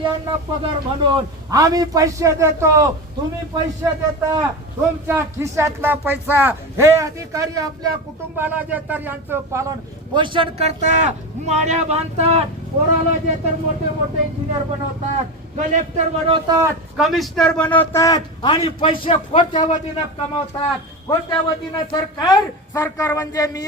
यांना पगार म्हणून आम्ही पैसे देतो. तुम्ही पैसे देता तुमच्या खिशातला पैसा. हे अधिकारी आपल्या कुटुंबाला देतात यांचं पालन पोषण करता माड्या बांधतात. पोराला जे तर मोठे मोठे इंजिनियर बनवतात कलेक्टर बनवतात कमिशनर बनवतात आणि पैसे खोट्या वतीनं कमवतात. कोट्यावधीनं सरकार सरकार म्हणजे मी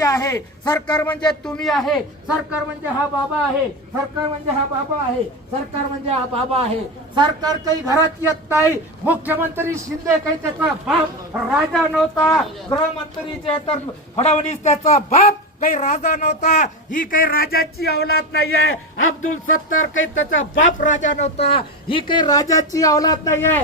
आहे. सरकार म्हणजे तुम्ही आहे. सरकार म्हणजे हा बाबा आहे. सरकार म्हणजे हा बाबा आहे. सरकार म्हणजे हा बाबा आहे. सरकार काही घरात येत नाही. मुख्यमंत्री शिंदे काही त्याचा बाप राजा नव्हता. गृहमंत्री जे तर फडणवीस त्याचा बाप काही राजा नव्हता ही काही राजाची अवलाद नाहीये. अब्दुल सत्तार काही त्याचा बाप राजा नव्हता ही काही राजाची अवलाद नाहीये.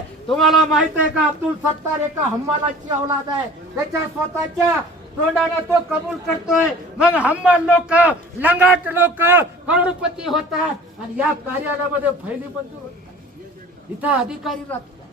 तुम्हाला माहीत आहे का अब्दुल सत्तार एका हम्मालाची अवलाद आहे. त्याच्या स्वतःच्या तोंडाने तो कबूल करतोय. मग हम्मल लोक लंगाट लोक करोडपती होतात. आणि या कार्यालयामध्ये फैली मंजूर होतात इथं अधिकारी राहतात.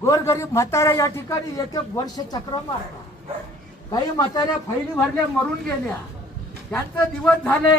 गोरगरीब म्हातारा या ठिकाणी एक एक वर्ष चक्र मारतात. काही म्हाताऱ्या फैली भरल्या मरून गेल्या. त्यांचं दिवस झाले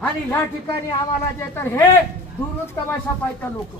आणि ह्या ठिकाणी आम्हाला जे तर हे दुरून तमाशा पाहता लोक.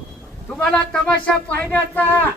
तुम्हाला तमाशा पाहण्याचा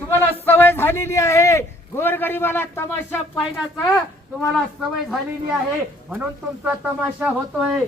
तुम्हाला सवय झालेली आहे. गोरगरिबाला तमाशा पाहण्याचा तुम्हाला सवय झालेली आहे. म्हणून तुमचा तमाशा होतोय.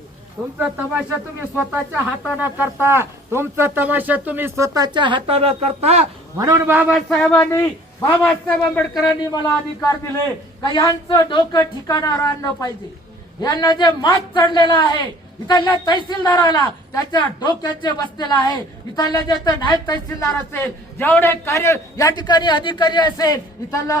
तुमचा तमाशा तुम्ही स्वतःच्या हाताने करता. तुमचा तमाशा तुम्ही स्वतःच्या हाताने करता. म्हणून बाबासाहेबांनी बाबासाहेब आंबेडकरांनी मला अधिकार दिले का यांचं डोकं ठिकाणावर आणलं पाहिजे. यांना जे मात चढलेलं आहे इथल्या तहसीलदाराला त्याच्या डोक्याचे बसलेलं आहे. इथल्या जे तर नायब तहसीलदार असेल जेवढे कार्य या ठिकाणी अधिकारी असेल इथला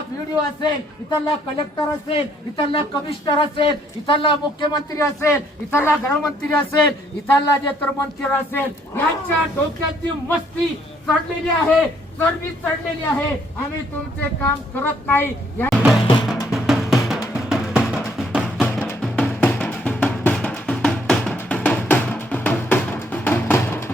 व्हिडिओ असेल इथला कलेक्टर असेल इथला कमिशनर असेल इथला मुख्यमंत्री असेल इथला गृहमंत्री असेल इथला जे तर मंत्री असेल यांच्या डोक्याची मस्ती चढलेली आहे. चरबी चढलेली आहे. आम्ही तुमचे काम करत नाही. या-